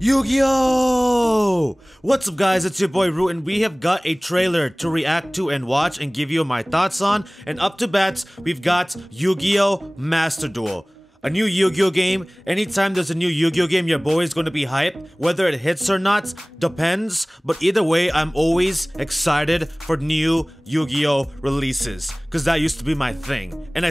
Yu-Gi-Oh! What's up guys, it's your boy Root and we have got a trailer to react to and watch and give you my thoughts on. And up to bats, we've got Yu-Gi-Oh! Master Duel. A new Yu-Gi-Oh game, anytime there's a new Yu-Gi-Oh game, your boy is going to be hype. Whether it hits or not, depends. But either way, I'm always excited for new Yu-Gi-Oh releases. Because that used to be my thing. And I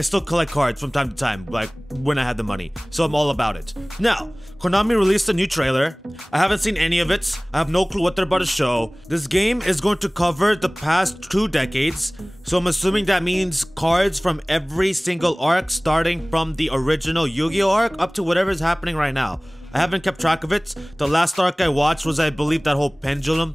still collect cards from time to time, like when I had the money. So I'm all about it. Now, Konami released a new trailer. I haven't seen any of it. I have no clue what they're about to show. This game is going to cover the past two decades. So I'm assuming that means cards from every single arc starting from the original Yu-Gi-Oh arc up to whatever is happening right now. I haven't kept track of it. The last arc I watched was I believe that whole pendulum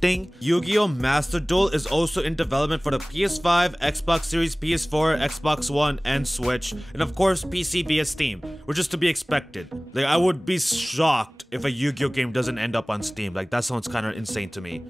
thing. Yu-Gi-Oh! Master Duel is also in development for the PS5, Xbox Series, PS4, Xbox One, and Switch. And of course PC via Steam, which is to be expected. Like I would be shocked if a Yu-Gi-Oh! game doesn't end up on Steam. Like that sounds kind of insane to me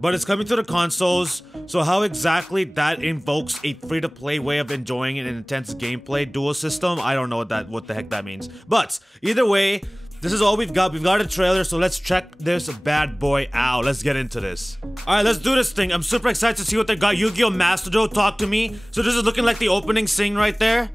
but it's coming to the consoles. So how exactly that invokes a free-to-play way of enjoying an intense gameplay duel system, I don't know what that what the heck that means. But either way, this is all we've got. We've got a trailer, so let's check this bad boy out. Let's get into this. Alright, let's do this thing. I'm super excited to see what they got. Yu-Gi-Oh! Master Duel, talk to me. So this is looking like the opening scene right there.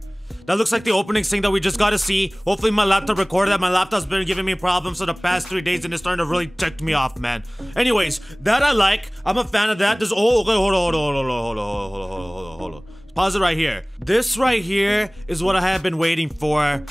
That looks like the opening scene that we just got to see. Hopefully my laptop recorded that. My laptop's been giving me problems for the past three days and it's starting to really tick me off, man. Anyways, that I like. I'm a fan of that. This- oh, okay, hold on, hold on, hold on, hold on, hold on, hold on, hold on, hold on. Pause it right here. This right here is what I have been waiting for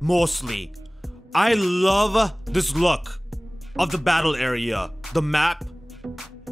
mostly. I love this look of the battle area. The map.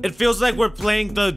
It feels like we're playing the.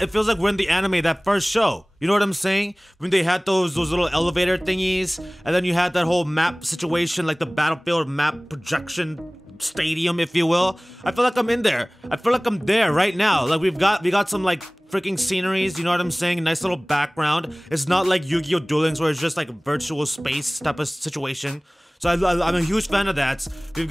It feels like we're in the anime that first show. You know what I'm saying? When they had those those little elevator thingies, and then you had that whole map situation, like the battlefield map projection stadium, if you will. I feel like I'm in there. I feel like I'm there right now. Like we've got we got some like freaking sceneries. You know what I'm saying? Nice little background. It's not like Yu-Gi-Oh! Duel Links where it's just like virtual space type of situation. So I, I, I'm a huge fan of that. We've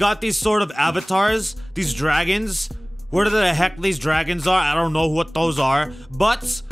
got these sort of avatars, these dragons. Where the heck these dragons are, I don't know what those are. But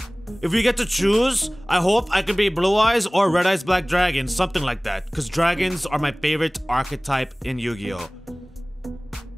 if we get to choose, I hope I could be Blue Eyes or Red Eyes Black Dragon, something like that. Because dragons are my favorite archetype in Yu-Gi-Oh!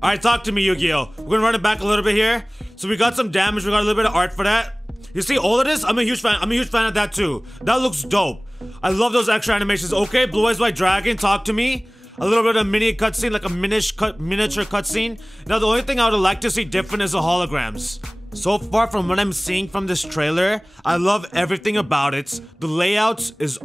Alright, talk to me, Yu-Gi-Oh! We're gonna run it back a little bit here. So we got some damage, we got a little bit of art for that. You see all of this? I'm a huge fan. I'm a huge fan of that too. That looks dope. I love those extra animations. Okay, Blue Eyes White Dragon, talk to me. A little bit of mini cutscene, like a minish cut, miniature cutscene. Now, the only thing I would like to see different is the holograms. So far from what I'm seeing from this trailer, I love everything about it. The layout is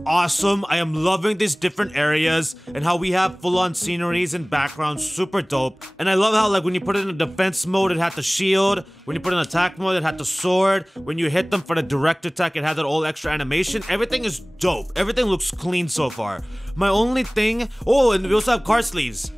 awesome. I am loving these different areas and how we have full-on sceneries and backgrounds, super dope. And I love how like when you put it in defense mode, it had the shield. When you put it in attack mode, it had the sword. When you hit them for the direct attack, it had that old extra animation. Everything is dope. Everything looks clean so far. My only thing, oh, and we also have card sleeves.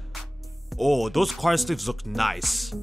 Oh, those card sleeves look nice.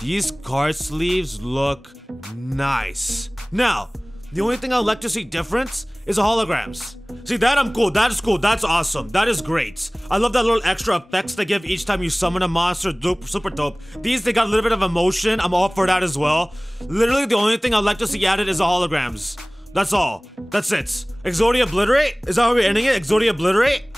These card sleeves look nice. Now, the only thing I'd like to see different is the holograms. See, that I'm cool. That is cool. That's awesome. That is great. I love that little extra effects they give each time you summon a monster. Dope, super dope. These, they got a little bit of emotion. I'm all for that as well. Literally, the only thing I'd like to see added is the holograms. That's all. That's it. Exodia Obliterate? Is that how we're ending it? Exodia Obliterate?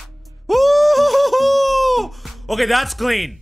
Woo! Okay, that's clean.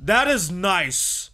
That is nice.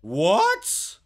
What?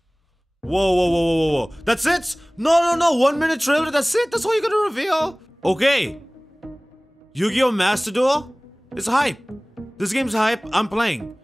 Whoa, whoa, whoa, whoa, whoa. That's it? No, no, no. One minute trailer. That's it. That's all you're gonna reveal. Okay. Yu-Gi-Oh! Master Duel? It's hype. This game's hype. I'm playing.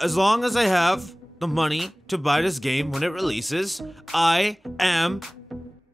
As long as I have the money to buy this game when it releases, I am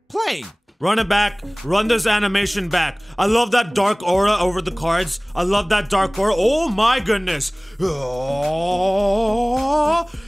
playing. Run it back. Run this animation back. I love that dark aura over the cards. I love that dark aura. Oh my goodness. Oh,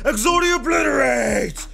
Exodia Obliterate!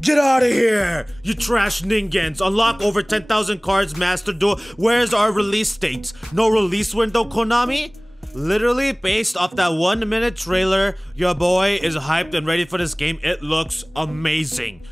Get out of here! You trash Ningans. Unlock over 10,000 cards, Master Duel. Where's our release dates? No release window, Konami? Literally, based off that one minute trailer, your boy is hyped and ready for this game. It looks amazing.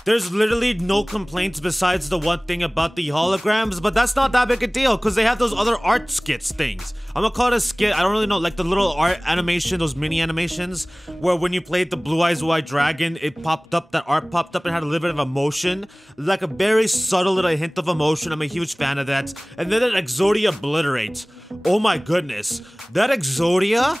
There's literally no complaints besides the one thing about the holograms, but that's not that big a deal because they have those other art skits things. I'm gonna call it a skit. I don't really know, like the little art animation, those mini animations, where when you played the Blue Eyes White Dragon, it popped up, that art popped up and had a little bit of emotion, like a very subtle little hint of emotion. I'm a huge fan of that. And then it Exodia Obliterates. Oh my goodness. That Exodia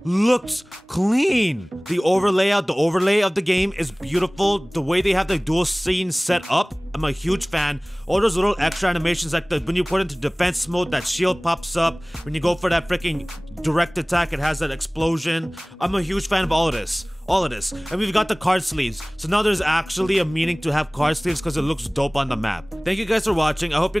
looks clean. The overlay the overlay of the game is beautiful. The way they have the duel scene set up, I'm a huge fan. All those little extra animations like the when you put into defense mode, that shield pops up. When you go for that freaking direct attack, it has that explosion. I'm a huge fan of all of this all of this. And we've got the card sleeves. So now there's actually a meaning to have card sleeves because it looks dope on the map. Thank you guys for watching. I hope you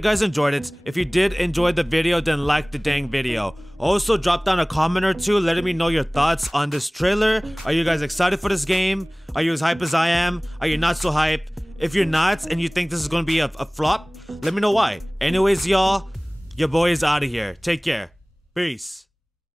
guys enjoyed it. If you did enjoy the video, then like the dang video. Also, drop down a comment or two letting me know your thoughts on this trailer. Are you guys excited for this game? Are you as hype as I am? Are you not so hype? If you're not and you think this is going to be a, a flop, let me know why. Anyways, y'all, your boy is out of here. Take care. Peace.